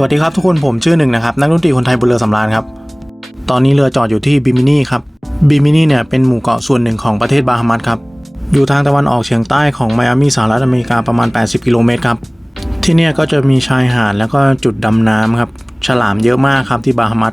สวัสดีครับทุกคนผมชื่อหนึ่งนะครับนักดนตรีคนไทยบนเรือสำราญครับ ตอนนี้เรือจอดอยู่ที่บิมินีครับบิมินีเนี่ยเป็นหมู่เกาะส่วนหนึ่งของประเทศบาฮามัสครับอยู่ทางตะวันออกเฉียงใต้ของไมอามีสหรัฐอเมริกาประมาณ 80 กิโลเมตรครับที่เนี่ยก็จะมีชายหาดแล้วก็จุดดำน้ำครับฉลามเยอะมากครับที่บาฮามัส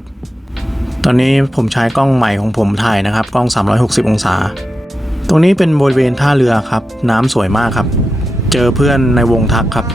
ตอนนี้ผมใช้กล้องใหม่ของผมถ่ายนะครับ กล้อง 360 องศา ตรงนี้เป็นบริเวณท่าเรือครับ น้ำสวยมากครับ เจอเพื่อนในวงทักครับ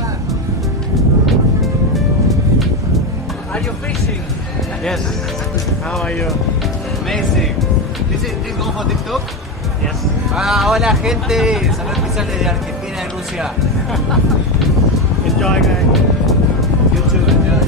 Yes. How are you? Amazing. This is this go for TikTok? Yes. Ah, hola gente. Saludos especiales de Argentina y Rusia. Enjoy guys. You too. Enjoy.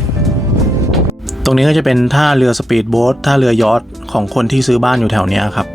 ตรงนี้ก็จะเป็นท่าเรือสปีดโบ๊ทท่าเรือยอทของคนที่ซื้อบ้านอยู่แถวเนี้ยครับ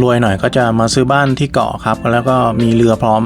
รวยหน่อยก็จะมาซื้อบ้านที่เกาะครับ แล้วก็มีเรือพร้อม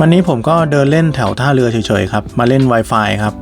วันนี้ผมก็เดินเล่นแถวท่าเรือเฉยๆครับ มาเล่น Wi-Fi ครับ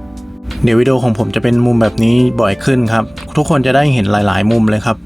เดี๋ยววิดีโอของผมจะเป็นมุมแบบนี้บ่อยขึ้นครับ ทุกคนจะได้เห็นหลาย ๆ มุมเลยครับ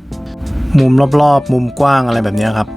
มุมรอบๆ มุมกว้างอะไรแบบนี้ครับ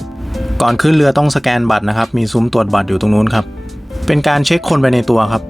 ก่อนขึ้นเรือต้องสแกนบัตรนะครับ มีซุ้มตรวจบัตรอยู่ตรงนู้นครับ เป็นการเช็คคนไปในตัวครับ